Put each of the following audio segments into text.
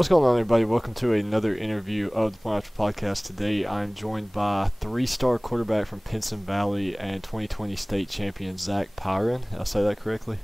What's going on, everybody? Welcome to another interview of the Point After Podcast. Today, I'm joined by three-star quarterback from Pinson Valley and 2020 state champion Zach Pyron. Did I say that correctly?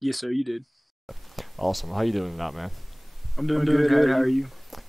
Yes, sir. You did. Awesome. How you doing tonight, man? I'm doing, I'm doing good. How are you?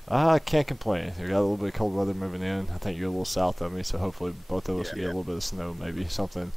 I can't complain. We got a little bit of cold weather moving in. I think you're a little south of me, so hopefully both of us Yeah, get yeah. a little bit of snow, maybe something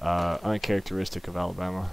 uh, uncharacteristic of Alabama.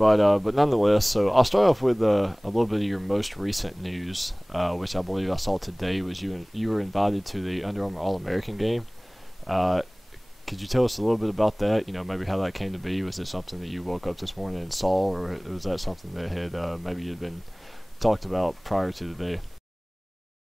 But uh, but nonetheless, so I'll start off with uh, a little bit of your most recent news, uh, which I believe I saw today was you you were invited to the Under Armour All American game. Uh, could you tell us a little bit about that? You know, maybe how that came to be. Was it something that you woke up this morning and saw, or was that something that had uh, maybe had been talked about prior to the day?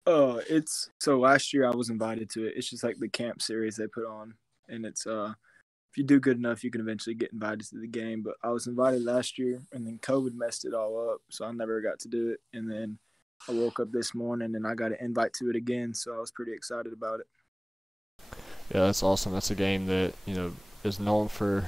Uh, it's so last year I was invited to it. It's just like the camp series they put on, and it's uh, if you do good enough, you can eventually get invited to the game. But I was invited last year, and then COVID messed it all up, so I never got to do it. And then I woke up this morning and I got an invite to it again, so I was pretty excited about it. Yeah, that's awesome. That's a game that you know is known for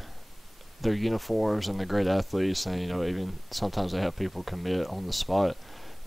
their uniforms and the great athletes, and you know even sometimes they have people commit on the spot.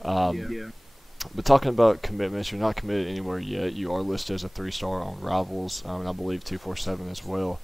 Um, yeah. But talking about commitments, you're not committed anywhere yet. You are listed as a three-star on Rivals, um, and I believe 247 as well.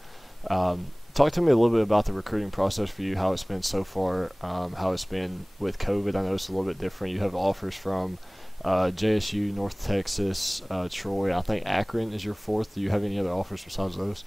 Um, talk to me a little bit about the recruiting process for you, how it's been so far, um, how it's been with COVID. I know it's a little bit different. You have offers from uh, JSU, North Texas, uh, Troy. I think Akron is your fourth. Do you have any other offers besides those?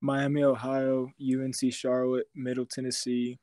Miami, Ohio, UNC Charlotte, Middle Tennessee,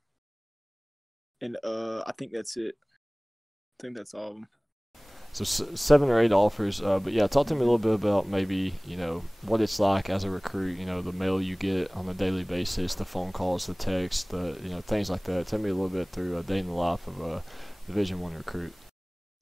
and uh, I think that's it. I think that's all of them. So seven or eight offers, uh, but yeah, talk to me a little bit about maybe you know what it's like as a recruit. You know, the mail you get on a daily basis, the phone calls, the texts, the you know things like that. Tell me a little bit through a day in the life of a Division One recruit.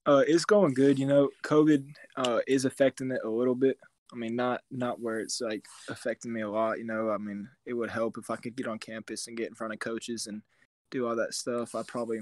Uh, it's going good. You know, COVID uh, is affecting it a little bit. I mean, not not where it's like affecting me a lot. You know, I mean, it would help if I could get on campus and get in front of coaches and do all that stuff. I probably,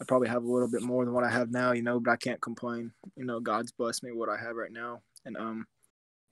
I probably have a little bit more than what I have now. You know, but I can't complain. You know, God's blessed me what I have right now, and um,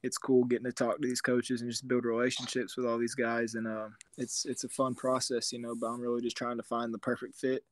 it's cool getting to talk to these coaches and just build relationships with all these guys. And uh, it's it's a fun process. You know, but I'm really just trying to find the perfect fit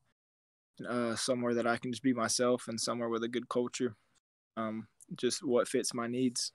uh, somewhere that I can just be myself and somewhere with a good culture. Um, just what fits my needs.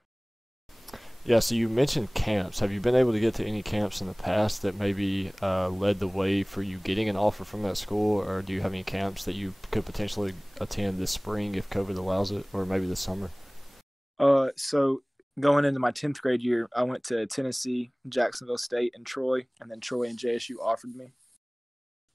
Yeah, so you mentioned camps. Have you been able to get to any camps in the past that maybe uh, led the way for you getting an offer from that school, or do you have any camps that you could potentially attend this spring if COVID allows it, or maybe this summer? Uh, so going into my tenth grade year, I went to Tennessee, Jacksonville State, and Troy, and then Troy and JSU offered me.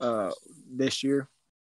Uh, this year,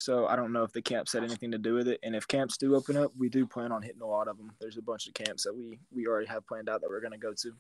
so I don't know if the camps had anything to do with it. And if camps do open up, we do plan on hitting a lot of them. There's a bunch of camps that we we already have planned out that we're gonna go to.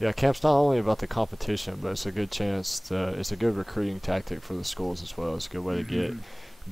Yeah, camp's not only about the competition, but it's a good chance to. It's a good recruiting tactic for the schools as well. It's a good way to get Mhm.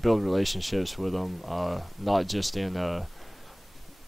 build relationships with them, uh, not just in a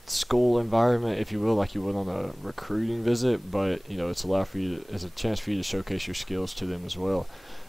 school environment, if you will, like you would on a recruiting visit, but you know, it's a lot for you. To, it's a chance for you to showcase your skills to them as well.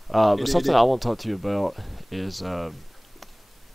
Uh, but It- it something. I want to talk to you about is, uh,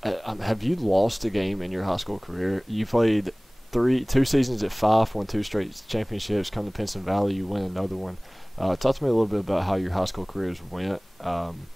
uh, um, have you lost a game in your high school career? You played three, two seasons at five, won two straight championships. Come to Pinson Valley, you win another one. Uh, talk to me a little bit about how your high school careers went, um,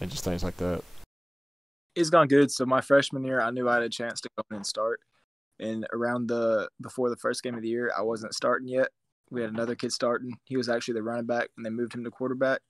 and just things like that. it's gone good. So my freshman year, I knew I had a chance to go in and start. And around the before the first game of the year, I wasn't starting yet. We had another kid starting. He was actually the running back, and they moved him to quarterback.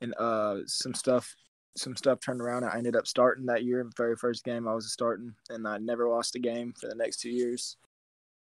And uh, some stuff, some stuff turned around. I ended up starting that year. Very first game, I was starting, and I never lost a game for the next two years.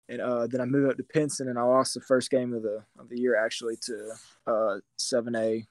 And uh, then I moved up to Pinson, and I lost the first game of the of the year actually to uh, 7A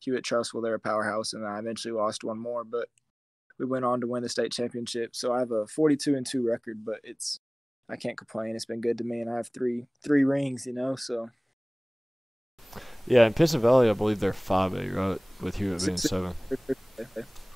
Hewitt Trust, Trussville. They're a powerhouse, and I eventually lost one more, but we went on to win the state championship. So I have a 42 and 2 record, but it's I can't complain. It's been good to me and I have three three rings, you know. So Yeah, in Pinson Valley, I believe they're five A, right? With Hewitt being seven.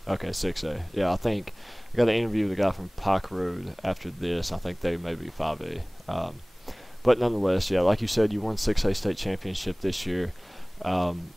Okay, six A. Yeah, I think I got an interview with a guy from Pike Road after this. I think they may be five A. Um, but nonetheless, yeah, like you said, you won six A state championship this year. Um,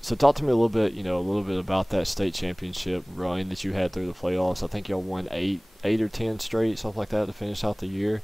so talk to me a little bit, you know, a little bit about that state championship run that you had through the playoffs. I think y'all won eight, eight or ten straight, something like that, to finish out the year.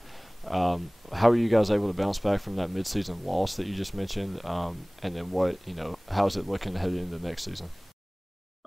Um, how are you guys able to bounce back from that midseason loss that you just mentioned? Um, and then what, you know, how's it looking headed into next season?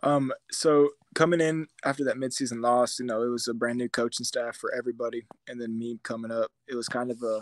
um so coming in after that midseason loss, you know, it was a brand new coaching staff for everybody, and then me coming up, it was kind of a,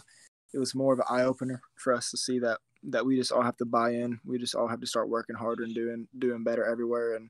it was more of an eye opener for us to see that that we just all have to buy in. We just all have to start working harder and doing doing better everywhere. And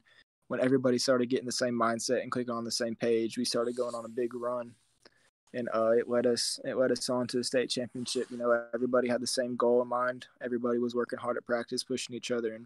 when everybody started getting the same mindset and clicking on the same page, we started going on a big run. And uh, it led us it led us on to the state championship. You know, everybody had the same goal in mind. Everybody was working hard at practice, pushing each other, and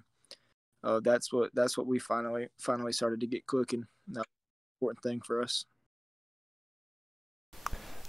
uh, that's what that's what we finally finally started to get clicking. That important thing for us.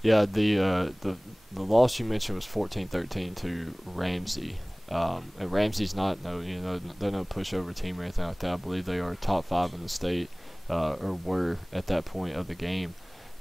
Yeah, the uh, the the loss you mentioned was 14-13 to Ramsey. Um, and Ramsey's not no you know they're no pushover team or anything like that. I believe they are top five in the state, uh, or were at that point of the game.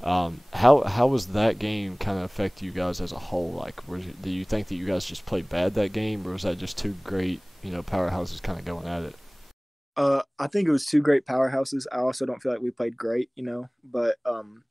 Um, how how was that game kind of affect you guys as a whole? Like, do you think that you guys just played bad that game, or was that just two great you know powerhouses kind of going at it? Uh, I think it was two great powerhouses. I also don't feel like we played great, you know, but um,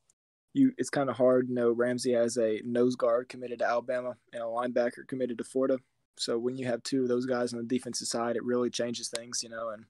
you it's kind of hard. You know, Ramsey has a nose guard committed to Alabama and a linebacker committed to Florida. So when you have two of those guys on the defensive side, it really changes things, you know. And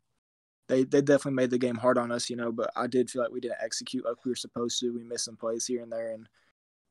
they they definitely made the game hard on us, you know. But I did feel like we didn't execute like we were supposed to. We missed some plays here and there, and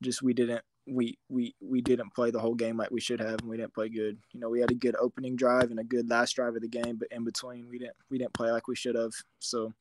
just we didn't we we we didn't play the whole game like we should have, and we didn't play good. You know, we had a good opening drive and a good last drive of the game, but in between, we didn't we didn't play like we should have. So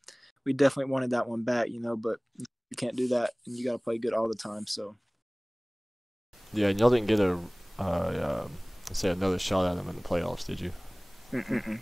we definitely wanted that one back, you know. But you can't do that, and you got to play good all the time. So yeah, and y'all didn't get a uh, uh, say another shot at them in the playoffs, did you? Mm-mm.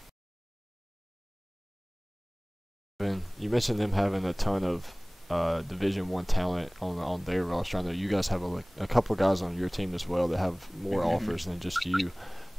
You mentioned them having a ton of uh, Division One talent on on their roster. I know you guys have a, a couple guys on your team as well that have more mm-hmm. offers than just you.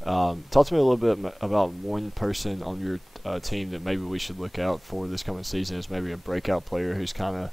Um, talk to me a little bit about one person on your uh, team that maybe we should look out for this coming season as maybe a breakout player who's kind of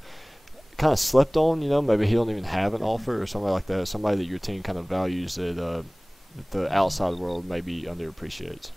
kind of slept on. You know, maybe he don't even have an offer or somebody like that. Somebody that your team kind of values that, uh, the outside world maybe underappreciates.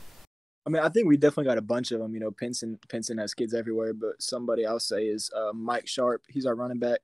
I mean, I think we definitely got a bunch of them. You know, Pinson Pinson has kids everywhere, but somebody I'll say is uh, Mike Sharp. He's our running back.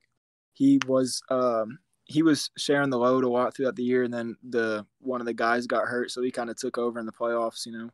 He was um, he was sharing the load a lot throughout the year, and then the one of the guys got hurt, so he kind of took over in the playoffs. You know,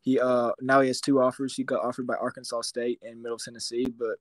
he uh now he has two offers. He got offered by Arkansas State and Middle Tennessee, but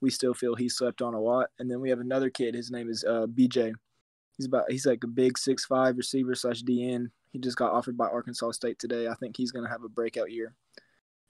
we still feel he slept on a lot. And then we have another kid. His name is uh, BJ. He's about he's like a big six five receiver slash DN. He just got offered by Arkansas State today. I think he's gonna have a breakout year.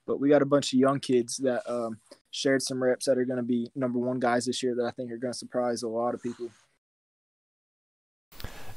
But we got a bunch of young kids that um, shared some reps that are gonna be number one guys this year that I think are gonna surprise a lot of people.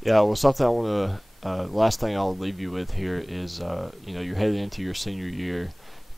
Yeah, well, something I want to. Uh, last thing I'll leave you with here is, uh, you know, you're heading into your senior year,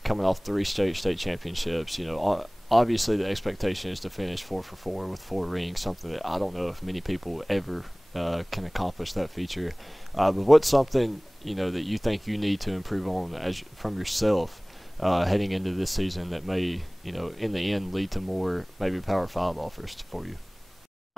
coming off three state state championships. You know, obviously the expectation is to finish four for four with four rings, something that I don't know if many people ever uh, can accomplish that feature. Uh, but what's something you know that you think you need to improve on as from yourself uh, heading into this season that may you know in the end lead to more maybe Power Five offers for you?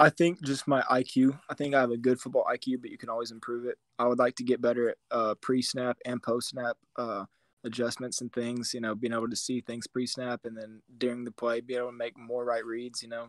I think just my IQ. I think I have a good football IQ, but you can always improve it. I would like to get better at uh, pre-snap and post-snap uh, adjustments and things. You know, being able to see things pre-snap and then during the play, be able to make more right reads. You know,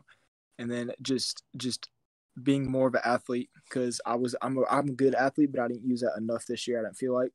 and then just just being more of an athlete because I was I'm a, I'm a good athlete, but I didn't use that enough this year. I didn't feel like.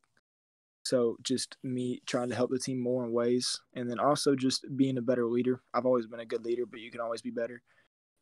So just me trying to help the team more in ways, and then also just being a better leader. I've always been a good leader, but you can always be better.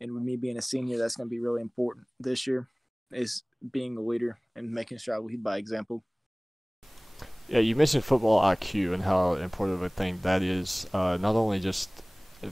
And with me being a senior, that's going to be really important this year. Is being a leader and making sure I lead by example. Yeah, you mentioned football IQ and how important of a thing that is. Uh, not only just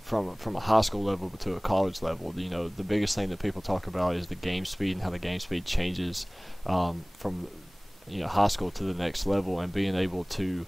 from from a high school level to a college level, you know, the biggest thing that people talk about is the game speed and how the game speed changes um, from you know high school to the next level, and being able to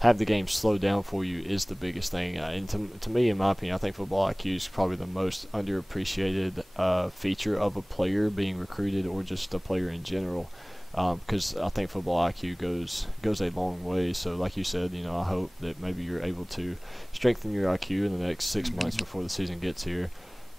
have the game slow down for you is the biggest thing. Uh, and to, to me, in my opinion, I think football IQ is probably the most underappreciated uh, feature of a player being recruited or just a player in general because um, I think football IQ goes goes a long way. So, like you said, you know, I hope that maybe you're able to strengthen your IQ in the next six mm-hmm. months before the season gets here.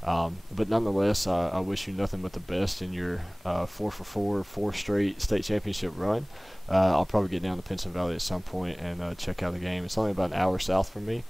Um, but nonetheless, I, I, wish you nothing but the best in your uh, four for four, four straight state championship run. Uh, I'll probably get down to Pinson Valley at some point and uh, check out the game. It's only about an hour south from me,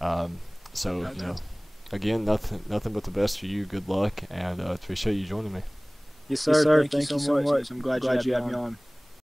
um, so you know, again, nothing nothing but the best for you. Good luck, and uh, appreciate you joining me. Yes, sir. Yes, sir. Thank, Thank, you so, much. much. I'm glad, glad you had me on. on.